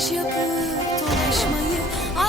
makyaj yapıp dolaşmayı.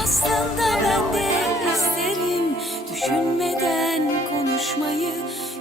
Aslında ben de isterim düşünmeden konuşmayı.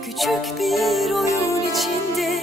Küçük bir oyun içinde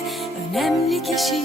önemli kişi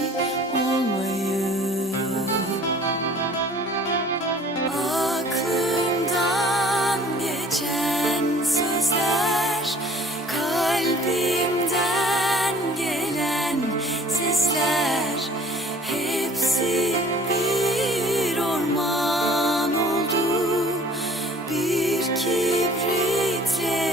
kibritli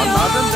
Anladın mı?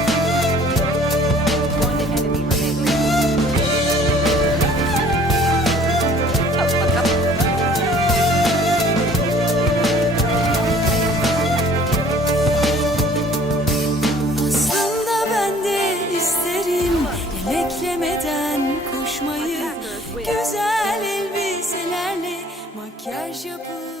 makyaj yapıp